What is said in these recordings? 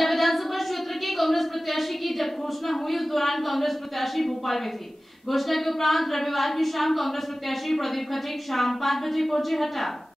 हटा विधानसभा क्षेत्र के कांग्रेस प्रत्याशी की जब घोषणा हुई, उस दौरान कांग्रेस प्रत्याशी भोपाल में थे। घोषणा के उपरांत रविवार की शाम कांग्रेस प्रत्याशी प्रदीप खटिक शाम पाँच बजे पहुँचे हटा।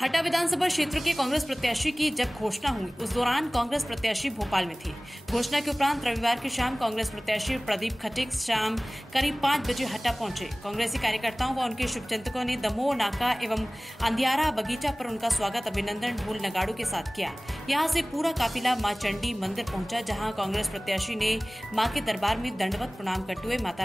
हटा विधानसभा क्षेत्र के कांग्रेस प्रत्याशी की जब घोषणा हुई, उस दौरान कांग्रेस प्रत्याशी भोपाल में थे। घोषणा के उपरांत रविवार की शाम कांग्रेस प्रत्याशी प्रदीप खटिक शाम करीब पाँच बजे हटा पहुँचे। कांग्रेसी कार्यकर्ताओं व उनके शुभचिंतकों ने दमोह नाका एवं अंधियारा बगीचा पर उनका स्वागत, अभिनंदन, ढोल नगाड़ों के साथ किया। यहाँ से पूरा काफिला माँ चंडी मंदिर पहुँचा, जहाँ कांग्रेस प्रत्याशी ने माँ के दरबार में दंडवत प्रणाम करते हुए माता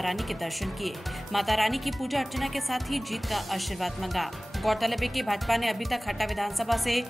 रानी के दर्शन किए। माता रानी की पूजा अर्चना के साथ ही जीत का आशीर्वाद मांगा। गौरतलब है कि भाजपा ने अभी तक हट्टा विधानसभा से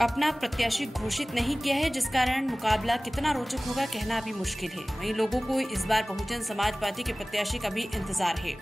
अपना प्रत्याशी घोषित नहीं किया है, जिस कारण मुकाबला कितना रोचक होगा कहना अभी मुश्किल है। वहीं लोगों को इस बार बहुजन समाज पार्टी के प्रत्याशी का भी इंतज़ार है।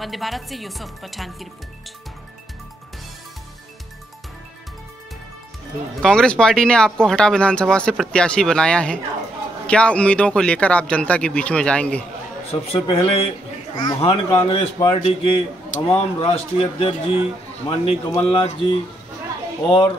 वंदे भारत से यूसुफ पठान की रिपोर्ट। कांग्रेस पार्टी ने आपको हटा विधानसभा से प्रत्याशी बनाया है। क्या उम्मीदों को लेकर आप जनता के बीच में जाएँगे? सबसे पहले महान कांग्रेस पार्टी के तमाम राष्ट्रीय अध्यक्ष जी, माननीय कमलनाथ जी और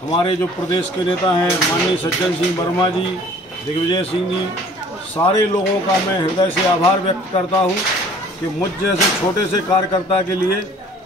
हमारे जो प्रदेश के नेता हैं, माननीय सज्जन सिंह वर्मा जी, दिग्विजय सिंह जी, सारे लोगों का मैं हृदय से आभार व्यक्त करता हूँ कि मुझ जैसे छोटे से कार्यकर्ता के लिए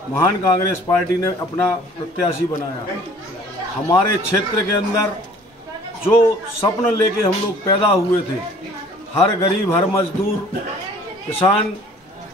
महान कांग्रेस पार्टी ने अपना प्रत्याशी बनाया। हमारे क्षेत्र के अंदर जो सपन लेके हम लोग पैदा हुए थे हर गरीब, हर मजदूर किसान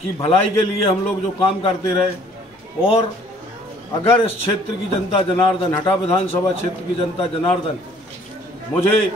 की भलाई के लिए हम लोग जो काम करते रहे। और अगर इस क्षेत्र की जनता जनार्दन, हटा विधानसभा क्षेत्र की जनता जनार्दन मुझे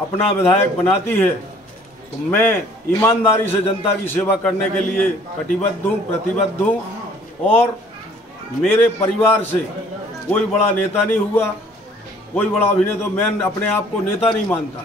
अपना विधायक बनाती है तो मैं ईमानदारी से जनता की सेवा करने के लिए कटिबद्ध हूँ, प्रतिबद्ध हूँ। और मेरे परिवार से कोई बड़ा नेता नहीं हुआ, कोई बड़ा अभिनेता तो मैं अपने आप को नेता नहीं मानता।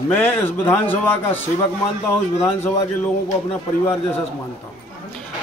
मैं इस विधानसभा का सेवक मानता हूँ इस विधानसभा के लोगों को अपना परिवार जैसा मानता हूँ।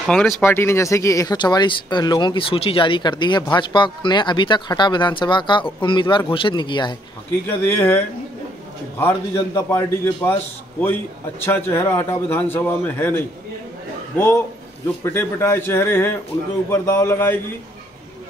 कांग्रेस पार्टी ने जैसे कि एक लोगों की सूची जारी कर दी है। भाजपा ने अभी तक हटा विधानसभा का उम्मीदवार घोषित नहीं किया है। हकीकत ये है कि भारतीय जनता पार्टी के पास कोई अच्छा चेहरा हटा विधानसभा में है नहीं। वो जो पिटे पिटाए चेहरे हैं उनके ऊपर दाव लगाएगी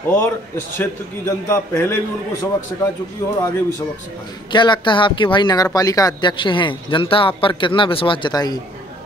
और इस क्षेत्र की जनता पहले भी उनको सबक सिखा चुकी है और आगे भी सबक सिखाएगी। क्या लगता है आपके भाई नगर पालिका अध्यक्ष हैं? जनता आप पर कितना विश्वास जताएगी?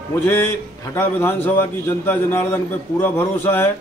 मुझे हटा विधानसभा की जनता जनार्दन पर पूरा भरोसा है।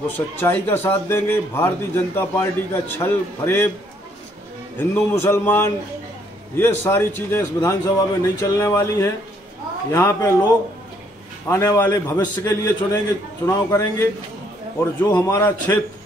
वो सच्चाई का साथ देंगे। भारतीय जनता पार्टी का छल फरेब हिंदू मुसलमान ये सारी चीज़ें इस विधानसभा में नहीं चलने वाली हैं। यहाँ पे लोग आने वाले भविष्य के लिए चुनेंगे चुनाव करेंगे। और जो हमारा क्षेत्र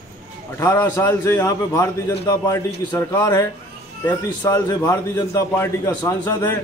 18 साल से यहाँ पे भारतीय जनता पार्टी की सरकार है 35 साल से भारतीय जनता पार्टी का सांसद है।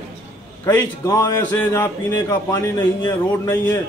कई गाँव ऐसे हैं जहाँ पीने का पानी नहीं है, रोड नहीं है।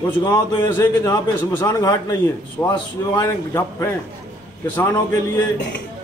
कुछ गाँव तो ऐसे कि जहाँ पे शमशान घाट नहीं है। स्वास्थ्य सेवाएँ ठप हैं। किसानों के लिए,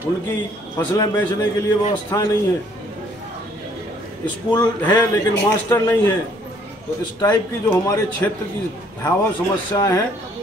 उनकी फ़सलें बेचने के लिए व्यवस्थाएँ नहीं है। स्कूल है, लेकिन मास्टर नहीं है। तो इस टाइप की जो हमारे क्षेत्र की भयावह समस्याएँ हैं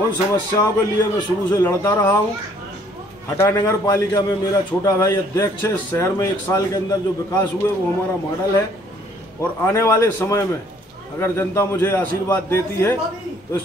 उन समस्याओं के लिए मैं शुरू से लड़ता रहा हूँ। हटा नगर पालिका में मेरा छोटा भाई अध्यक्ष है। शहर में एक साल के अंदर जो विकास हुए, वो हमारा मॉडल है। और आने वाले समय में अगर जनता मुझे आशीर्वाद देती है तो